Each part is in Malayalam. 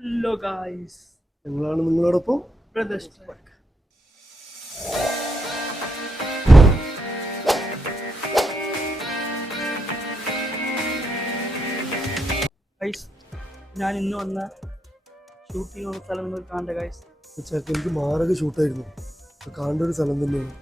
ഹലോ ഗായ്സ് ഞങ്ങളാണ് നിങ്ങളോടൊപ്പം ബ്രദേഴ്സ് ട്രക്ക് ഗൈസ് ഞാൻ ഇന്ന് വന്ന ഷൂട്ടിംഗ് ഉള്ള സ്ഥലം നിങ്ങൾ കാണണ്ട ഗൈസ് ചേട്ടൻ എനിക്ക് മാരക ഷൂട്ടായിരുന്നു കാണേണ്ട ഒരു സ്ഥലം തന്നെയാണ്.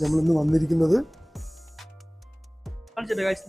നമ്മളിന്ന് വന്നിരിക്കുന്നത് കാണിച്ചിട്ട് ഗൈസ്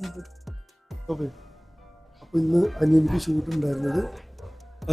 ഓക്കെ. അപ്പോൾ ഇന്ന് അനിയനിക്ക് ഷൂട്ട് ഉണ്ടായിരുന്നത്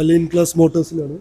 അലൈൻ ക്ലാസ് മോട്ടോഴ്സിലാണ്.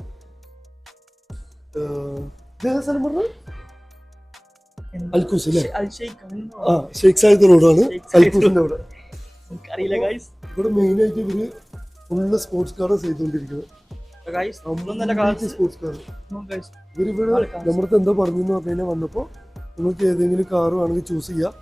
സ്ഥലം പറഞ്ഞത്? അൽക്കൂസ് അല്ലേ? ആ ഷെയ്ഖ് സാഹിദ് റോഡാണ്. അൽക്കൂസിന്റെ അവിടെ. ഇവിടെ മെയിനായിട്ട് ഇവർ ഫുള്ള് സ്പോർട്സ് കാറാണ് ചെയ്തുകൊണ്ടിരിക്കുന്നത് സ്പോർട്സ് കാർ ഗൈസ് ഇവരിവിടെ നമ്മുടെ എന്താ പറഞ്ഞെന്ന് പറഞ്ഞു കഴിഞ്ഞാൽ വന്നപ്പോ നിങ്ങൾക്ക് ഏതെങ്കിലും കാർ വേണമെങ്കിൽ ചൂസ് ചെയ്യാം.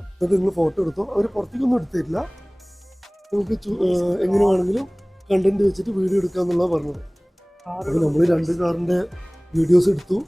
എന്നിട്ട് നിങ്ങൾ ഫോട്ടോ എടുത്തോ. അവർ പുറത്തേക്കൊന്നും എടുത്തിട്ടില്ല. നിങ്ങൾക്ക് എങ്ങനെ വേണമെങ്കിലും കണ്ടന്റ് വെച്ചിട്ട് വീഡിയോ എടുക്കാന്നുള്ള പറഞ്ഞത്. അപ്പോൾ നമ്മൾ രണ്ട് കാറിന്റെ വീഡിയോസ് എടുത്തു.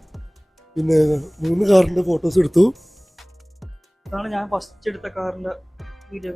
പിന്നെ മൂന്ന് കാറിന്റെ ഫോട്ടോസ് എടുത്തു. ഇതാണ് ഞാൻ ഫസ്റ്റ് എടുത്ത കാറിന്റെ വീഡിയോ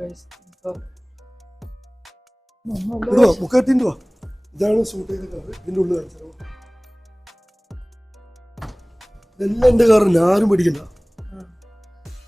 ബുക്കാറ്റിന്റെ വാ. ഇതാണ് ഷൂട്ട് ചെയ്ത കാർ ഇതിന്റെ ഉള്ളിൽ കാണിച്ചത് ഇതെല്ലാം എന്റെ കാറിന് ആരും പഠിക്കണ്ട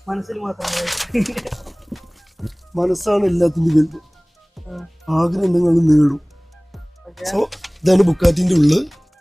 മനസ്സിൽ മാത്രം മനസ്സാണ് എല്ലാത്തിന്റെ വലുത് ആഗ്രഹം നിങ്ങൾ നേടും. സോ ഇതാണ് ബുക്കാറ്റിന്റെ ഉള്ളിൽ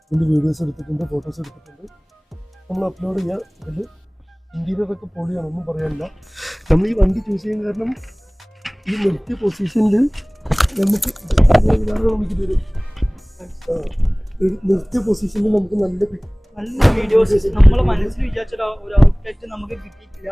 ഇതിന്റെ വീഡിയോസ് എടുത്തിട്ടുണ്ട് ഫോട്ടോസ് എടുത്തിട്ടുണ്ട്. നമ്മൾ അപ്ലോഡ് ചെയ്യാം ഇതിൽ ഇന്റീരിയർ ഒക്കെ പൊളിയാണ് ഒന്നും പറയാനില്ല. നമ്മൾ ഈ വണ്ടി ചൂസ് ചെയ്യാൻ കാരണം ഈ നിർത്തിയ പൊസിഷനിൽ നമുക്ക് നമുക്ക് തരും നിർത്തിയ പൊസിഷനിൽ നമുക്ക് നല്ല നല്ല വീഡിയോസ് നമ്മളെ മനസ്സിൽ വിചാരിച്ച ഒരു- ഔട്ട്ലെറ്റ് നമുക്ക് കിട്ടിയിട്ടില്ല.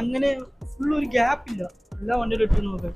അങ്ങനെ ഫുള്ള് ഒരു ഗ്യാപ്പ് ഇല്ല. എല്ലാ വണ്ടിയിലും ഇട്ടു നോക്കാം.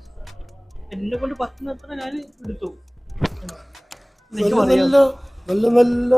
എന്നെ കൊണ്ട് പറ്റുന്ന അത്ര ഞാൻ എടുത്തു. എനിക്ക് നല്ല പറയാം നല്ല നല്ല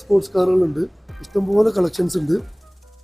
സ്പോർട്സ് കാറുകളുണ്ട്. ഇഷ്ടംപോലെ കളക്ഷൻസ് ഉണ്ട്.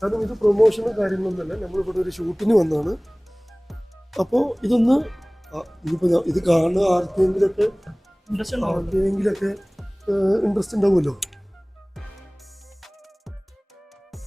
കാരണം ഇത് പ്രൊമോഷനും കാര്യങ്ങളൊന്നുമല്ല നമ്മളിവിടെ ഒരു ഷൂട്ടിന് വന്നതാണ്. അപ്പോൾ ഇതൊന്ന് ഇനിയിപ്പോൾ ഇത് കാണുന്ന ആർക്കെങ്കിലൊക്കെ ആർക്കെങ്കിലൊക്കെ ഇൻട്രസ്റ്റ് ഉണ്ടാവുമല്ലോ.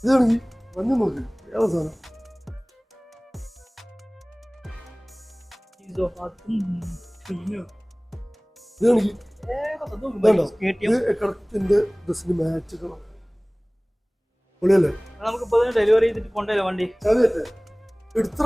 ഇതാണെങ്കിൽ വന്നു നോക്ക്. ഏതാ സാധനം? ഡ്രസ്സിന് മാച്ച് പൊളിയല്ലേ? നമുക്ക് ഇപ്പൊ ഡെലിവറി ചെയ്തിട്ട് കൊണ്ടുവരാം വണ്ടി. ചാവി അല്ലേ എടുത്ര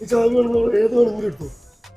ഈ ചാവി വേണമെങ്കിൽ ഏത് വേണമെങ്കിലും എടുത്തു?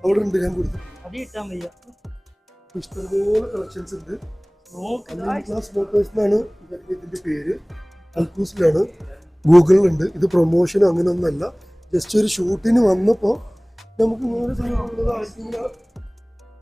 അവിടെ ഉണ്ട് ഞാൻ കൊടുത്തു. അടി വയ്യ. ഇഷ്ടംപോലെ കളക്ഷൻസ് ഉണ്ട്. ഇതിന്റെ പേര്. അൽക്കൂസിലാണ് ഗൂഗിളിലുണ്ട് ഇത് പ്രൊമോഷനോ അങ്ങനെ ഒന്നല്ല ജസ്റ്റ് ഒരു ഷൂട്ടിന് വന്നപ്പോ നമുക്ക് ഇങ്ങനെ സാധനമുള്ളത് ആവശ്യമില്ല.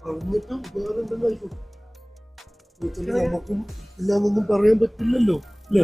അറിഞ്ഞിട്ട് വേറെ ഫ്യൂച്ചറിൽ നമുക്കും ഇല്ലാന്നൊന്നും പറയാൻ പറ്റില്ലല്ലോ അല്ലേ?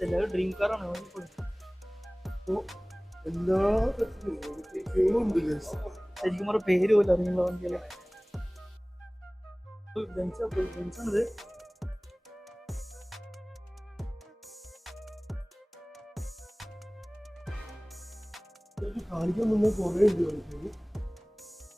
എല്ലാവരും ഡ്രീം കാറാണ് എല്ലാ. ശരിക്കും പേര് പോലും അറിയുന്ന വണ്ടിയല്ല ബെൻസാണിത് കാണിക്കാൻ കുറേ ഉണ്ട്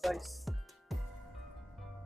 കാണിക്കാൻ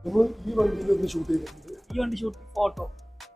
നമ്മൾ ഈ വണ്ടിയിൽ ഒന്ന് ഷൂട്ട് ചെയ്തിട്ടുണ്ട്. ഈ വണ്ടി ഷൂട്ട് ഫോട്ടോ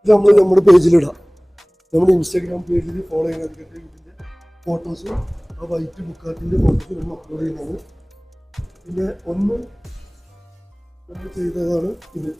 ഇത് നമ്മൾ നമ്മുടെ പേജിലിടാം നമ്മുടെ ഇൻസ്റ്റാഗ്രാം പേജിൽ ഫോളോ ചെയ്യാതിരിക്കട്ടെ ഇതിന്റെ ഫോട്ടോസും ആ വൈറ്റ് ബുക്കാറ്റിന്റെ ഫോട്ടോസും നമ്മൾ അപ്ലോഡ് ചെയ്യുന്നതാണ് പിന്നെ ഒന്ന് നമ്മൾ ചെയ്തതാണ് ഇത്.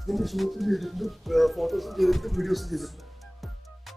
ഇതിന്റെ ഷൂട്ട് ചെയ്തിട്ടുണ്ട് ഫോട്ടോസും ചെയ്തിട്ട് വീഡിയോസും ചെയ്തിട്ടുണ്ട്.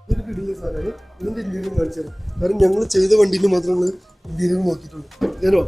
ഇതൊരു കിടിയ സാധനമാണ് ഇതിന്റെ ഇന്ത്യയിലും കാണിച്ചത് കാരണം ഞങ്ങൾ ചെയ്ത വണ്ടിയിൽ മാത്രമാണ് ഇന്റീരിയർ നോക്കിയിട്ടുണ്ട്. ഞാനോ?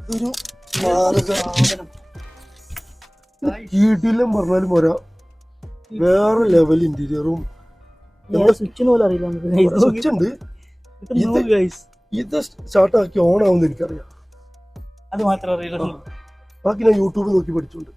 ഇതൊരു വീട്ടിലും പറഞ്ഞാലും പോരാ. വേറെ ലെവൽ ഇന്റീരിയറും സ്വിച്ച് ഉണ്ട്. ഇത് സ്റ്റാർട്ടാക്കി ഓൺ ആവുന്ന എനിക്കറിയാം. അത് മാത്രം അറിയില്ല ബാക്കി ഞാൻ യൂട്യൂബ് നോക്കി പഠിച്ചുണ്ട്.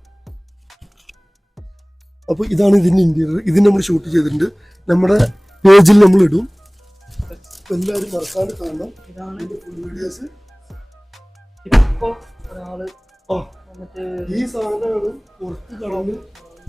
അപ്പൊ ഇതാണ് ഇതിന്റെ ഇന്റീരിയർ ഇത് നമ്മൾ ഷൂട്ട് ചെയ്തിട്ടുണ്ട്. നമ്മുടെ പേജിൽ നമ്മൾ ഇടും. എല്ലാവരും മറക്കാണ്ട് കാണണം. വീഡിയോസ് ഈ സാധനമാണ് പുറത്ത് കടന്ന്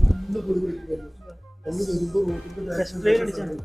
നല്ല പൊടി പിടിക്കുന്നത് നമ്മൾ വരുമ്പോ റോട്ടിന്റെ.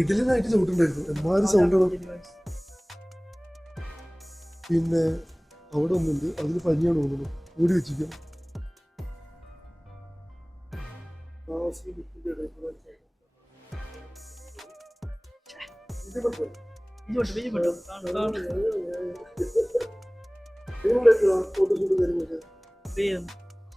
ഇടലിനായിട്ട് ചവിട്ടുണ്ടായിരുന്നു എമ്മാതിരി സൗണ്ടാണ് പിന്നെ അവിടെ ഒന്നുണ്ട് അതിന് പനിയാണ് തോന്നുന്നു. ഓടി വെച്ചിരിക്കാം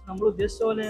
നമ്മൾ ഉദ്ദേശിച്ച പോലെ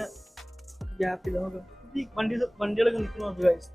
ഗ്യാപ്പില്ല നമുക്ക് വണ്ടി വണ്ടികളൊക്കെ നിൽക്കുന്നു ഗൈസ്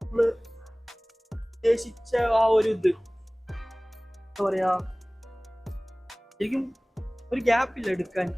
നമ്മൾ ഉദ്ദേശിച്ച ആ ഒരു ഇത് എന്താ പറയാ ശരിക്കും ഒരു ഗ്യാപ്പില്ല എടുക്കാൻ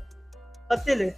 സത്യല്ലേ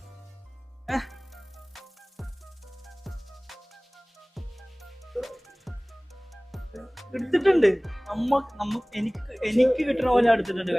എടുത്തിട്ടുണ്ട് നമ്മ നമ്മ എനിക്ക് എനിക്ക് കിട്ടുന്ന പോലെ എടുത്തിട്ടുണ്ട്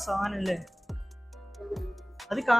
സാധനല്ലേ? അത് കാ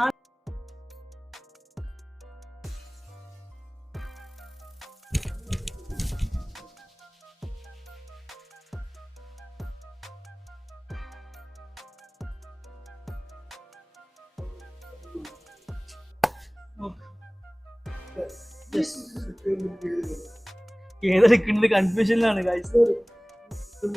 ഏതെടുക്കുന്നത് കൺഫ്യൂഷനിലാണ് കാഴ്ച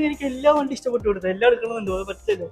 എനിക്ക് എല്ലാ വണ്ടി ഇഷ്ടപ്പെട്ടു കൊടുത്തത് എല്ലാം എടുക്കണമെന്നുണ്ടോ അത് പറ്റില്ല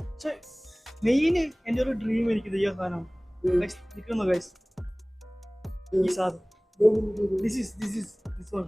പക്ഷെ മെയിൻ എന്റെ ഒരു ഡ്രീം എനിക്ക് ഈ സാധനം നിൽക്കുന്നു ഗൈസ് ഈ സാധനം. This is this is this one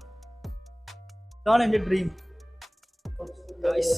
ഇതാണ് എന്റെ ഡ്രീം ഗൈസ്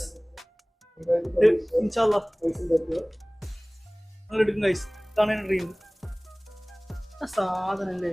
ഇൻഷാല്ല നിങ്ങൾ എടുക്കും ഗൈസ് ഇതാണ് എന്റെ ഡ്രീം സാധനല്ലേ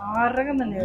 മാരകം തന്നെ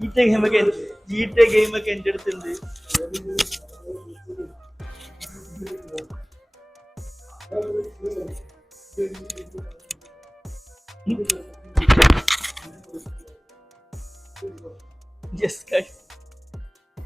ജീറ്റ ഗെയിമൊക്കെ ജീറ്റ ഗെയിമൊക്കെ എന്റെ അടുത്തുണ്ട്.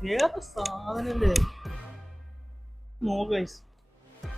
വേറെ സാധനല്ലേ? നോ ഗൈസ്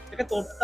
ഇതൊക്കെ തൊട്ട.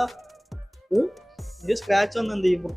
ഇത് സ്ക്രാച്ച് വന്ന് എന്ത് ചെയ്യുമ്പോ?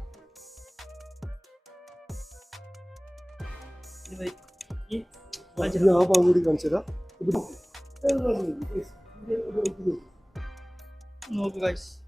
നോക്ക് ഗൈസ്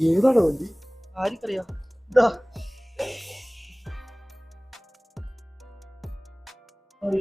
ഏതാണ് വണ്ടി? ആർക്കറിയാം. ഇതാ ഒരു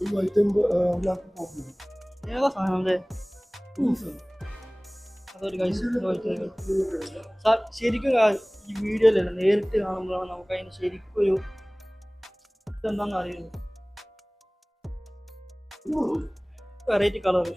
ഈ വൈറ്റ് ബ്ലാക്ക് കോപ്പി ഏതാ സാധനം അതൊരു സാർ ശരിക്കും ഈ വീഡിയോയിലല്ല നേരിട്ട് കാണുമ്പോഴാണ് നമുക്ക് അതിന് ശരിക്കും ഒരു ഇതെന്താണെന്ന് അറിയുന്നത്? വെറൈറ്റി കളർ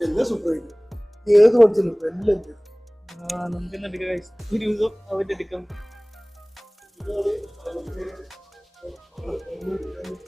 എല്ലാം സൂപ്പർ ഏത് മനസ്സിലും എല്ലാം ഉണ്ട്. നമുക്ക് തന്നെ എടുക്കാം ഗൈസ് ഒരു ദിവസം അവന്റെ എടുക്കാം.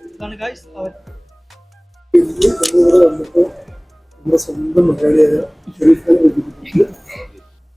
ഇതാണ് ഗൈസ് അവൻ പിന്നെ നമ്മളിവിടെ വന്നപ്പോ നമ്മുടെ സ്വന്തം മലയാളിയായ ഷെരീഫ് ഖാനെ പരിചയപ്പെട്ടിട്ടുണ്ട്.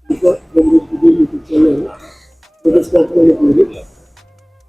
ഇപ്പൊ നമ്മുടെ പുതിയ യൂട്യൂബ് ചാനലാണ് ഇവിടെ സ്റ്റാർട്ട് ചെയ്യുന്ന പേര്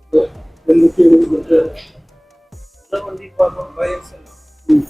അപ്പൊ എന്തൊക്കെയാണ് ഇവിടുത്തെ ഉം.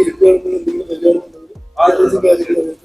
ഇരിക്കുകയാണെങ്കിൽ എന്തെങ്കിലും കല്യാണം ഉണ്ടെങ്കിൽ ഗാരേജ് കാര്യങ്ങളൊക്കെ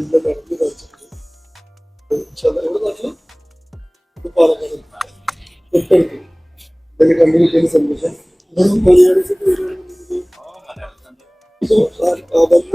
എല്ലാം നടന്നു കാണിച്ചിട്ടുണ്ട് ഇതൊക്കെ കണ്ടുകിട്ടിയതിന് സന്തോഷം ആ വന്ന്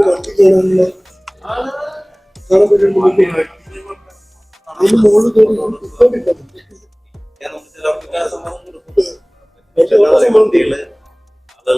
വണ്ടി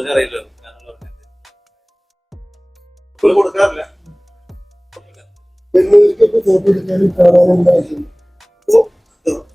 കയറി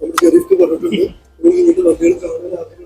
നമ്മൾ ഷെരീഫ് പറഞ്ഞിട്ടുണ്ട് നിങ്ങൾ വണ്ടികൾ കാണാൻ ആഗ്രഹമുള്ളവർക്ക്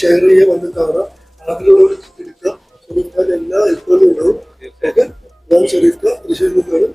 ഷെയർ ചെയ്യാൻ വന്ന് കാണാം ആഗ്രഹമുള്ളവർ എടുക്കുക ഷെരീഫ് ഖാൻ എല്ലാ ഇപ്പോഴും ഉണ്ടാവും. ഓക്കെ? ഞാൻ ഷെരീഫ് തൃശ്ശൂരിൽ നിന്നാണ്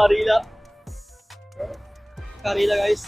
അറിയില്ല. അറിയില്ല ഗൈസ്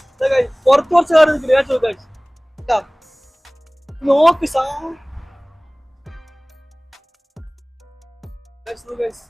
പുറത്ത് കുറച്ച് കാര്യം നിൽക്കില്ല? കേട്ടോ ഗൈസ് നോക്ക് സാ ഗൈസ് do ഗൈസ്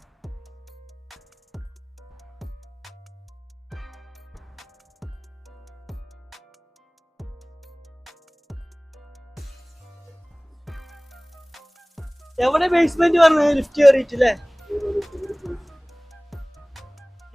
എവിടെ ബേസ്മെന്റ് പറഞ്ഞ? ലിഫ്റ്റ് കയറിയിട്ടില്ലേ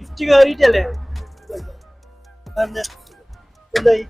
ലിഫ്റ്റ് കയറിയിട്ടല്ലേ? എന്തായി?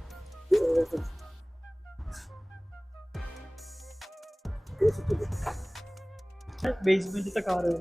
ബേസ്മെന്റിലത്തെ കാറ്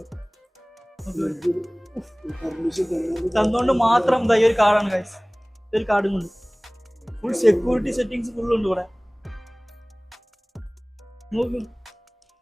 തന്നുകൊണ്ട് മാത്രം എന്താ ഈ ഒരു കാർഡാണ് ഗൈസ് ഒരു കാർഡും കൊണ്ട്. ഫുൾ സെക്യൂരിറ്റി സെറ്റിങ്സ് ഫുൾ ഉണ്ട് ഇവിടെ. നോക്ക്.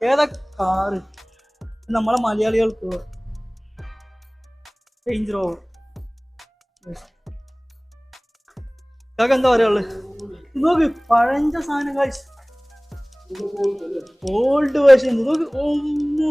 ഏതാ കാറ് നമ്മളെ മലയാളികൾക്കുള്ള റേഞ്ച് റോവർ കാക്ക എന്താ പറയുള്ളു നോക്ക് പഴഞ്ച സാധനം കാഴ്ച ഓൾഡ് വേർഷൻ നോക്ക് ഒന്നു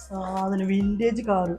സാധനം? വിന്റേജ് കാറ്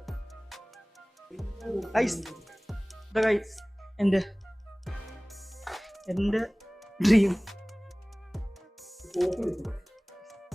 ഗൈസ് ഗൈസ് എന്റെ എന്റെ ഡ്രീം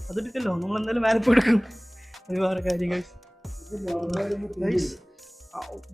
അതെടുക്കല്ലോ നമ്മൾ എന്തായാലും മാനപ്പ് എടുക്കും. ഒരുപാട് കാര്യങ്ങൾ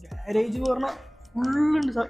ഗാരേജ് പറഞ്ഞാൽ ഫുള്ളുണ്ട് സാർ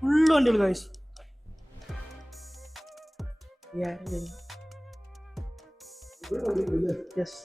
ഫുള്ള് വണ്ടികൾ ഗൈസ് യെസ്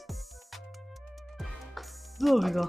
ഇത് നോക്കിക്കോ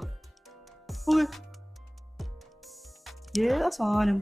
നോക്ക് ഏതാ സാധനം?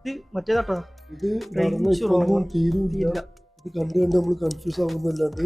ഇത് മറ്റേതാട്ടോ ഇത് നടന്ന Rover. തീരൂല്ല. ഇല്ല ഇത് കണ്ടു കണ്ട് നമ്മൾ കൺഫ്യൂസ് ആവുന്നല്ലാണ്ട്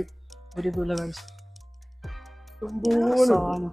ഒരു ഇതുമില്ല ഇഷ്ടംപോലെ ഉണ്ട്. സാധനം?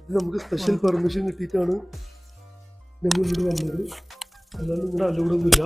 ഇത് നമുക്ക് സ്പെഷ്യൽ പെർമിഷൻ കിട്ടിയിട്ടാണ് നമ്മൾ ഇവിടെ വന്നത്. അല്ലാണ്ട് ഇവിടെ അലൗഡൊന്നുമില്ല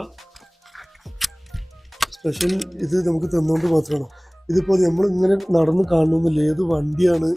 സ്പെഷ്യൽ ഇത് നമുക്ക് തന്നുകൊണ്ട് മാത്രമാണ്. ഇതിപ്പോ നമ്മൾ ഇങ്ങനെ നടന്ന് കാണണമെന്നില്ല. ഏത് വണ്ടിയാണ്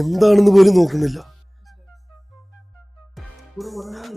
എന്താണെന്ന് പോലും നോക്കുന്നില്ല.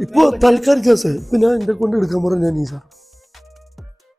ഇപ്പൊ തൽക്കാലം കേസ് ഇപ്പൊ ഞാൻ എന്റെ കൊണ്ട് എടുക്കാൻ പറഞ്ഞ ഞാൻ ഈ sir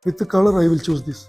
with colour I will choose this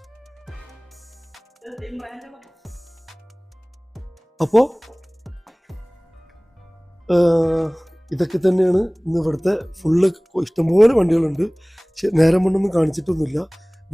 അപ്പോ ഇതൊക്കെ തന്നെയാണ് ഇന്ന് ഇവിടുത്തെ ഫുള്ള് ഇഷ്ടംപോലെ വണ്ടികളുണ്ട്. നേരം കൊണ്ടൊന്നും കാണിച്ചിട്ടൊന്നുമില്ല.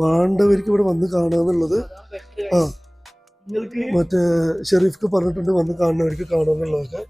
വേണ്ടവർക്ക് ഇവിടെ വന്ന് കാണുക എന്നുള്ളത് ആ മറ്റേ ഷെറീഫ്ക്ക് പറഞ്ഞിട്ടുണ്ട് വന്ന് കാണുന്നവർക്ക് കാണുക എന്നുള്ളതൊക്കെ.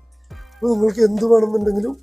അപ്പോൾ നിങ്ങൾക്ക് എന്ത് വേണമെന്നുണ്ടെങ്കിലും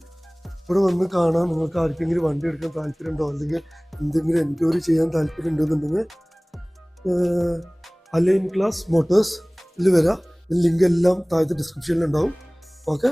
ഇവിടെ വന്ന് കാണാം. നിങ്ങൾക്ക് ആർക്കെങ്കിലും വണ്ടി എടുക്കാൻ താല്പര്യമുണ്ടോ? അല്ലെങ്കിൽ എന്തെങ്കിലും എൻക്വയറി ചെയ്യാൻ താല്പര്യമുണ്ടെന്നുണ്ടെങ്കിൽ അലൈൻ ക്ലാസ് മോട്ടോഴ്സ് ഇതിൽ വരാം. ലിങ്ക് എല്ലാം താഴത്തെ ഡിസ്ക്രിപ്ഷനിൽ ഉണ്ടാവും. ഓക്കെ?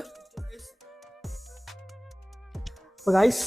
ഗൈസ്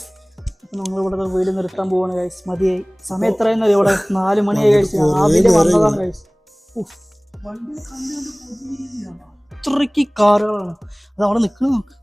ഇവിടെ വീട് നിർത്താൻ പോവാണ് ഗൈസ് മതിയായി. സമയം എത്രയെന്നറിയോ ഇവിടെ നാല് മണിയായി കഴിച്ചു രാവിലെ വന്നതാണ് ഗൈസ് അത്രയ്ക്ക് കാറുകളാണ്. അത് അവിടെ നിൽക്കണ നോക്ക്.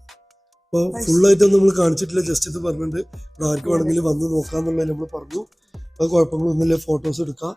അപ്പോൾ ഫുള്ളായിട്ട് നമ്മൾ കാണിച്ചിട്ടില്ല. ജസ്റ്റ് ഇത് പറഞ്ഞിട്ടുണ്ട്. ഇവിടെ ആർക്ക് വേണമെങ്കിലും വന്ന് നോക്കാന്നുള്ളത് നമ്മൾ പറഞ്ഞു. അത് കുഴപ്പങ്ങളൊന്നുമില്ല. ഫോട്ടോസ് എടുക്കാം.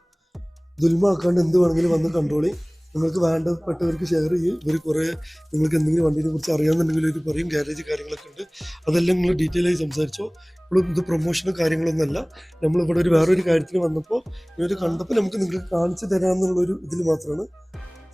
ദുൽമാക്കാണ്ട് എന്ത് വേണമെങ്കിലും വന്ന് കണ്ടോളി നിങ്ങൾക്ക് വേണ്ടപ്പെട്ടവർക്ക് ഷെയർ ചെയ്യും. ഇവർ കുറേ നിങ്ങൾക്ക് എന്തെങ്കിലും വണ്ടീനെ കുറിച്ച് അറിയാമെന്നുണ്ടെങ്കിൽ ഇവർ പറയും ഗാരേജ് കാര്യങ്ങളൊക്കെ ഉണ്ട്. അതെല്ലാം നിങ്ങൾ ഡീറ്റെയിൽ ആയി സംസാരിച്ചോ. ഇവിടെ ഇത് പ്രൊമോഷനോ കാര്യങ്ങളൊന്നുമല്ല നമ്മളിവിടെ ഒരു വേറൊരു കാര്യത്തിന് വന്നപ്പോൾ ഇവർ കണ്ടപ്പോൾ നമുക്ക് നിങ്ങൾക്ക് കാണിച്ചു തരാമെന്നുള്ളൊരു ഇതിൽ മാത്രമാണ്.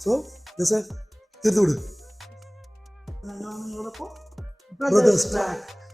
സോ ജസേ തീർത്തുവിടും ബ്രദേഴ്സ് Track.